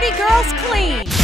Pretty girls clean.